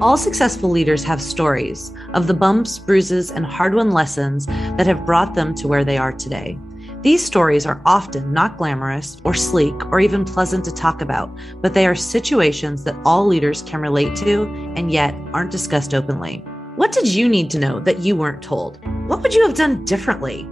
All successful leaders have stories of the bumps, bruises, and hard won lessons that have brought them to where they are today. These stories are often not glamorous or sleek or even pleasant to talk about, but they are situations that all leaders can relate to and yet aren't discussed openly. What did you need to know that you weren't told? What would you have done differently?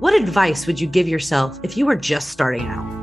What advice would you give yourself if you were just starting out?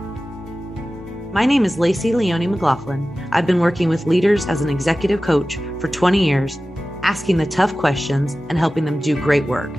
My name is Lacey Leone McLaughlin. I've been working with leaders as an executive coach for 20 years, asking the tough questions and helping them do great work.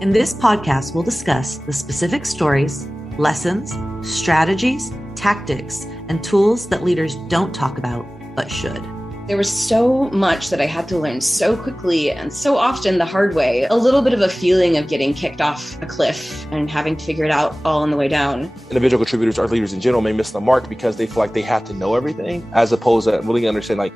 In this podcast, we'll discuss the specific stories, lessons, strategies, tactics, and tools that leaders don't talk about but should. There was so much that I had to learn so quickly and so often the hard way. A little bit of a feeling of getting kicked off a cliff and having to figure it out all on the way down. Individual contributors or leaders in general may miss the mark because they feel like they have to know everything, as opposed to really understand like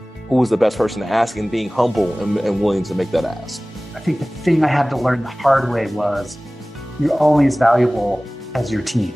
who is the best person to ask and being humble and, and willing to make that ask. I think the thing I had to learn the hard way was you're only as valuable as your team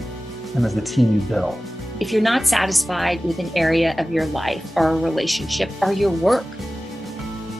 and as the team you build. If you're not satisfied with an area of your life or a relationship or your work,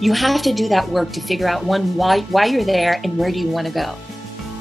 you have to do that work to figure out one why why you're there and where do you want to go.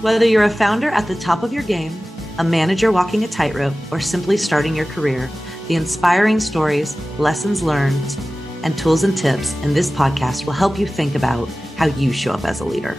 Whether you're a founder at the top of your game, a manager walking a tightrope, or simply starting your career, the inspiring stories, lessons learned, and tools and tips in this podcast will help you think about how you show up as a leader.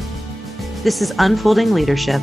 This is Unfolding Leadership.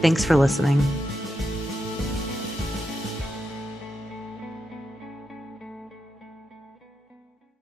Thanks for listening.